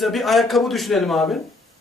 mesela bir ayakkabı düşünelim abi.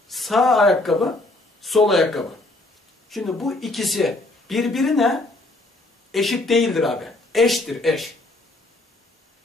Sağ ayakkabı, sol ayakkabı. Şimdi bu ikisi birbirine eşit değildir abi. Eştir, eş.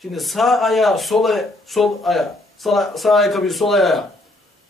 Şimdi sağ ayağı, sol, aya- sol ayağı, sağ, sağ ayakkabıyı sol ayağa,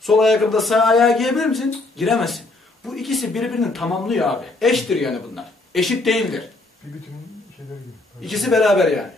sol ayakkabıda sağ ayağı giyebilir misin? Giremezsin. Bu ikisi birbirini tamamlıyor abi. Eştir yani bunlar. Eşit değildir. Bir bütün şeyleri gibi. İkisi beraber yani.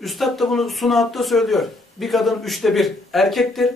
Üstad da bunu sunatta söylüyor. Bir kadın üçte bir erkektir.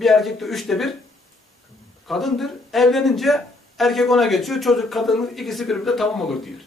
Bir erkek de üçte bir kadındır. Evlenince erkek ona geçiyor. Çocuk kadının ikisi birbirine tamam olur diyor.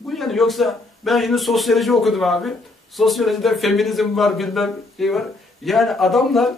Bu yani yoksa ben yine sosyoloji okudum abi. Sosyolojide feminizm var bilmem şey var. Yani adamlar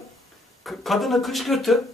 kadını kışkırtıp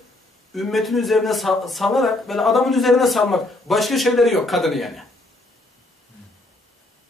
ümmetin üzerine sa- salarak böyle adamın üzerine salmak başka şeyleri yok kadını yani.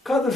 Kadın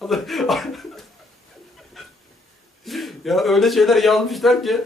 ya öyle şeyler yazmışlar ki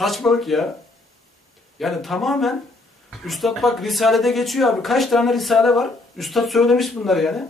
saçmalık ya. Yani tamamen Üstad bak Risale'de geçiyor abi. Kaç tane Risale var? Üstad söylemiş bunları yani.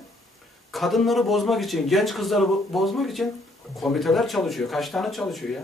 Kadınları bozmak için, genç kızları bo- bozmak için komiteler çalışıyor. Kaç tane çalışıyor ya?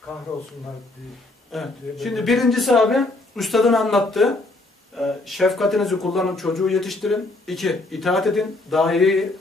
Kahrolsunlar diye. Evet. Şimdi birincisi abi Üstad'ın anlattığı e, şefkatinizi kullanın, çocuğu yetiştirin. İki, itaat edin. Daireyi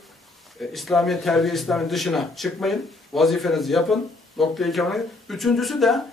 İslami terbiye İslam'ın dışına çıkmayın. Vazifenizi yapın. Noktayı kemal'e. Üçüncüsü de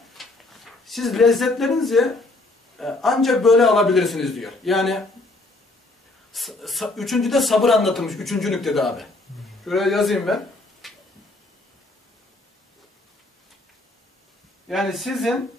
siz lezzetlerinizi e, ancak böyle alabilirsiniz diyor. Yani üçüncüde sabır anlatılmış. Üçüncü nüktede abi. Şuraya yazayım ben. Yani sizin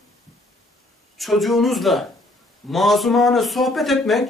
çocuğunuzla masumane sohbet etmek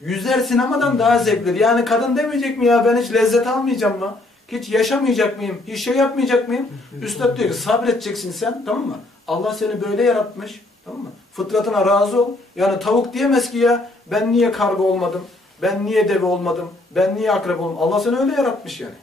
yüzer sinemadan daha zevklidir. Yani kadın demeyecek mi ya ben hiç lezzet almayacağım mı? Hiç yaşamayacak mıyım? Hiç şey yapmayacak mıyım? Üstad diyor ki sabredeceksin sen tamam mı? Allah seni böyle yaratmış tamam mı? Fıtratına razı ol. Yani tavuk diyemez ki ya ben niye karga olmadım? Ben niye deve olmadım? Ben niye akrep olmadım? Allah seni öyle yaratmış yani.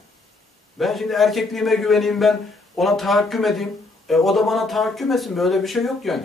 Ben şimdi erkekliğime güveneyim ben ona tahakküm edeyim. E, o da bana tahakküm etsin. Böyle bir şey yok yani.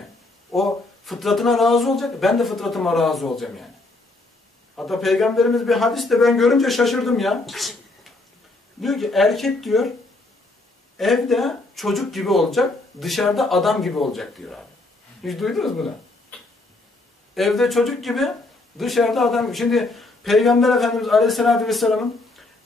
O fıtratına razı olacak. Ben de fıtratıma razı olacağım yani. Hatta peygamberimiz bir hadiste ben görünce şaşırdım ya. Diyor ki erkek diyor evde çocuk gibi olacak, dışarıda adam gibi olacak diyor abi. Hiç duydunuz bunu? Evde çocuk gibi, dışarıda adam gibi. Şimdi Peygamber Efendimiz Aleyhisselatü Vesselam'ın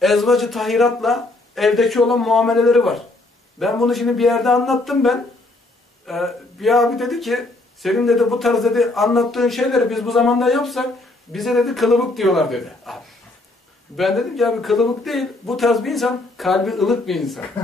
ezvacı tahiratla evdeki olan muameleleri var. Ben bunu şimdi bir yerde anlattım ben. Ee, bir abi dedi ki senin dedi bu tarz dedi anlattığın şeyleri biz bu zamanda yapsak bize dedi kılıbık diyorlar dedi. Abi. Ben dedim ki abi kılıbık değil bu tarz bir insan kalbi ılık bir insan.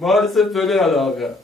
Maalesef böyle yani abi ya.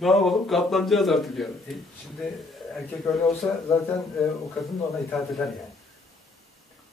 Ne yapalım? Katlanacağız artık yani. E, Şimdi erkek öyle olsa zaten e, o kadın da ona itaat eder yani.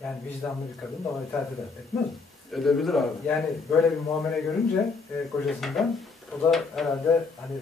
Yani vicdanlı bir kadın da ona itaat eder. Etmez mi? Edebilir abi. Yani böyle bir muamele görünce e, kocasından o da herhalde hani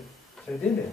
şey değil ya.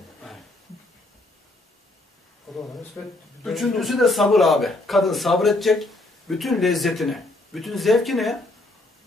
O da ona nispet. Üçüncüsü de sabır abi. Kadın sabredecek. Bütün lezzetini, bütün zevkini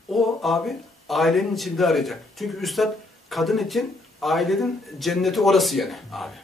o abi ailenin içinde arayacak. Çünkü üstad kadın için ailenin cenneti orası yani abi.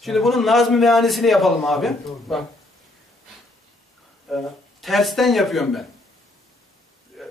Şimdi bunun nazmi meanisini yapalım abi. Bak. Ee, tersten yapıyorum ben.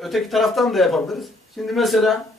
Öteki taraftan da yapabiliriz. Şimdi mesela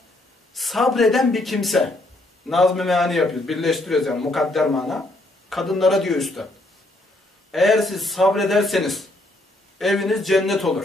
sabreden bir kimse. Nazmi meani yapıyoruz. Birleştiriyoruz yani mukadder mana. Kadınlara diyor üstad. Eğer siz sabrederseniz eviniz cennet olur.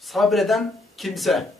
Sabreden kimse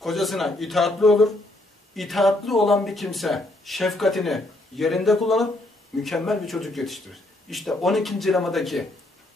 kocasına itaatli olur. İtaatli olan bir kimse şefkatini yerinde kullanıp mükemmel bir çocuk yetiştirir. İşte 12. lemadaki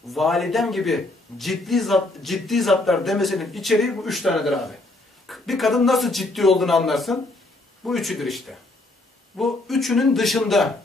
validem gibi ciddi zat, ciddi zatlar demesinin içeriği bu üç tanedir abi. Bir kadın nasıl ciddi olduğunu anlarsın. Bu üçüdür işte. Bu üçünün dışında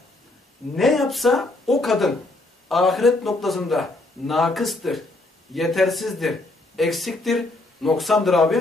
ne yapsa o kadın ahiret noktasında nakıstır, yetersizdir, eksiktir, noksandır abi.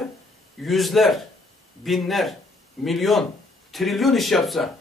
Yüzler, binler, milyon, trilyon iş yapsa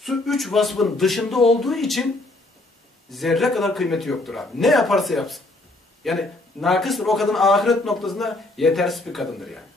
şu üç vasfın dışında olduğu için zerre kadar kıymeti yoktur abi. Ne yaparsa yapsın. Yani nakıstır. O kadın ahiret noktasında yetersiz bir kadındır yani.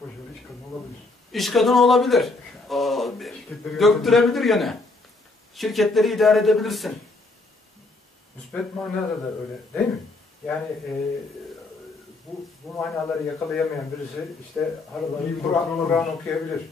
Başarılı iş kadın olabilir. İş kadını olabilir. O, Şirketleri döktürebilir yani. Şirketleri idare edebilirsin. Müsbet manada da öyle değil mi? Yani e, bu, bu manaları yakalayamayan birisi işte bir Kur'an Kur'an okuyabilir.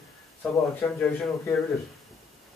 Sabah akşam cevşen okuyabilir.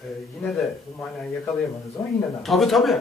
E, yine de bu manayı yakalayamadığınız zaman yine ne? Tabii tabii.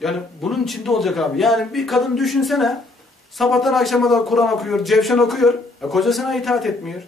Yani bunun içinde olacak abi. Yani bir kadın düşünsene. Sabahtan akşama da Kur'an okuyor, cevşen okuyor. E, kocasına itaat etmiyor.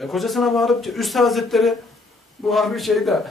E, kocasına bağırıp Üstad Hazretleri bu harbi şeyde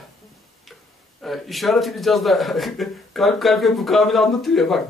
e, işaret-i icazda kalp kalbe mukabil anlatıyor bak.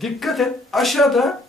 Dikkat et aşağıda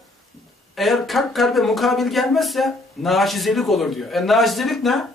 eğer kalp kalbe mukabil gelmezse naşizelik olur diyor. E naşizelik ne?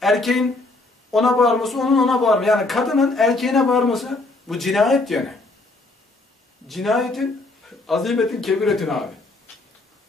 Erkeğin ona bağırması, onun ona bağırması. Yani kadının erkeğine bağırması bu cinayet yani. Cinayetin, azimetin, kebiretin abi.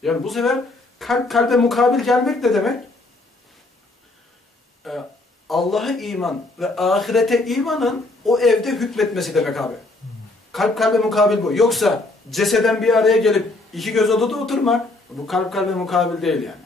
Yani bu sefer kalp kalbe mukabil gelmek ne demek? Ee, Allah'a iman ve ahirete imanın o evde hükmetmesi demek abi. Kalp kalbe mukabil bu. Yoksa ceseden bir araya gelip iki göz odada oturmak bu kalp kalbe mukabil değil yani.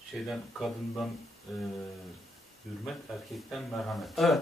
Şeyden kadından e, hürmet, erkekten merhamet. Evet.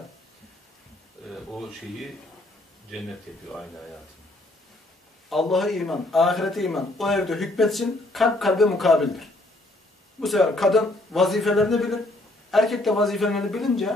E, o şeyi cennet yapıyor aile hayatını. Allah'a iman, ahirete iman o evde hükmetsin kalp kalbe mukabildir. Bu sefer kadın vazifelerini bilir. Erkek de vazifelerini bilince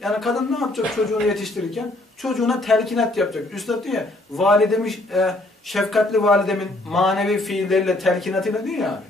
yani kadın ne yapacak çocuğunu yetiştirirken? Çocuğuna telkinat yapacak. Üstad diyor ya validemiş, e, şefkatli validemin manevi fiilleriyle telkinatıyla diyor ya.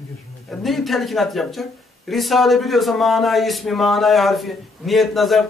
E, neyi telkinat yapacak? Risale biliyorsa manayı ismi, manayı harfi, niyet nazar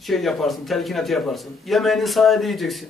şey yaparsın, telkinatı yaparsın. Yemeğini sahip yiyeceksin.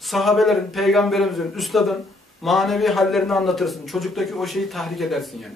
Sahabelerin, peygamberimizin, üstadın manevi hallerini anlatırsın. Çocuktaki o şeyi tahrik edersin yani.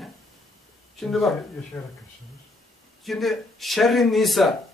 Şimdi bak, Yaşayarak gösteririz. şimdi şerrin nisa,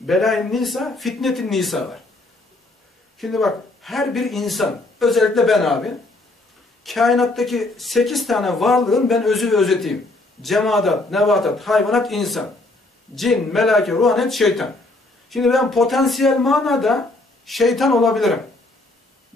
belayın nisa, fitnetin nisa var. Şimdi bak, her bir insan, özellikle ben abi, kainattaki sekiz tane varlığın ben özü ve özetiyim. Cemaat, nebatat, hayvanat, insan. Cin, meleke, ruhanet, şeytan. Şimdi ben potansiyel manada şeytan olabilirim.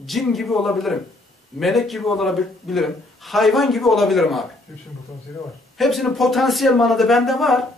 Cin gibi olabilirim. Melek gibi olabilirim. Hayvan gibi olabilirim abi. Hepsinin potansiyeli var. Hepsinin potansiyel manada bende var.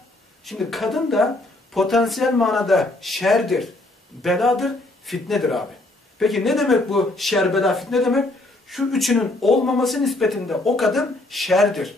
Şimdi kadın da potansiyel manada şerdir, beladır, fitnedir abi. Peki ne demek bu şer, bela, fitne demek? Şu üçünün olmaması nispetinde o kadın şerdir.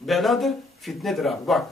Beladır, fitnedir abi. Bak.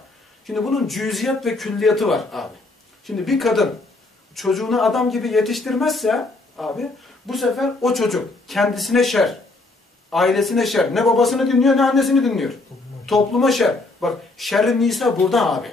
Şimdi bunun cüziyat ve külliyatı var abi. Şimdi bir kadın çocuğunu adam gibi yetiştirmezse abi bu sefer o çocuk kendisine şer, ailesine şer. Ne babasını dinliyor ne annesini dinliyor. Topluma. Topluma şer. Bak şerrin nisa burada abi.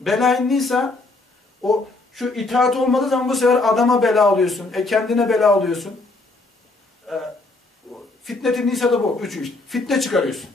Belayın nisa o şu itaat olmadığı zaman bu sefer adama bela alıyorsun. E kendine bela alıyorsun. E, fitnetin nisa da bu. Üçü işte. Fitne çıkarıyorsun.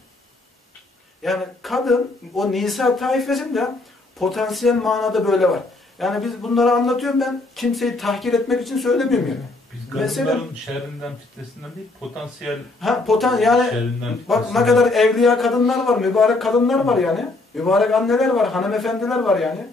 Yani kadın o nisa taifesinde potansiyel manada böyle var. Yani biz bunları anlatıyorum ben kimseyi tahkir etmek için söylemiyorum yani. Biz Mesela- kadınların şerrinden, fitnesinden değil, potansiyel Ha potan yani şerrinden, Bak ne kadar evliya kadınlar var, mübarek kadınlar var yani. Mübarek anneler var, hanımefendiler var yani.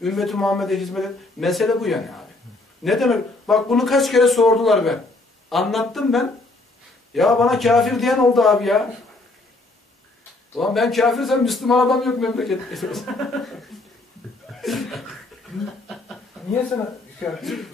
Ümmeti Muhammed'e hizmet et. Mesele bu yani abi. Ne demek? Bak bunu kaç kere sordular ben. Anlattım ben. Ya bana kafir diyen oldu abi ya. Ulan ben kafirsem Müslüman adam yok memlekette. Niye sana şey,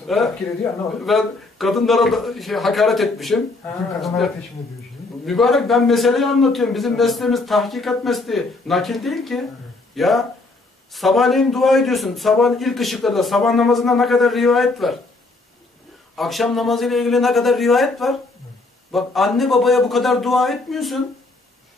tahkir ediyor anlamadım. ben kadınlara da şey, hakaret etmişim. Kadınlara şimdi. Mübarek ben meseleyi anlatıyorum. Bizim mesleğimiz tahkikat mesleği. Nakil değil ki. Ya sabahleyin dua ediyorsun. Sabahın ilk ışıklarda, sabah namazında ne kadar rivayet var. Akşam namazıyla ilgili ne kadar rivayet var. Bak anne babaya bu kadar dua etmiyorsun.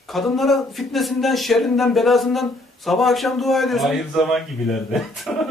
Kadınlara fitnesinden, şerrinden, belasından sabah akşam dua ediyorsun. Hayır zaman gibilerde.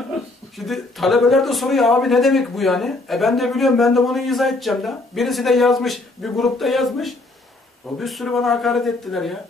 Şimdi talebeler de soruyor abi ne demek bu yani? E ben de biliyorum ben de bunu izah edeceğim de. Birisi de yazmış bir grupta yazmış. O bir sürü bana hakaret ettiler ya.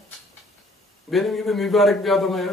Benim gibi mübarek bir adama ya.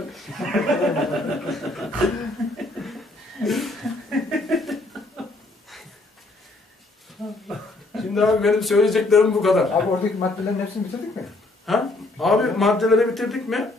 Şimdi abi benim söyleyeceklerim bu kadar. Abi oradaki maddelerin hepsini bitirdik mi? Ha? Abi maddeleri bitirdik mi?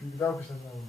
Bir daha kuşatın abi.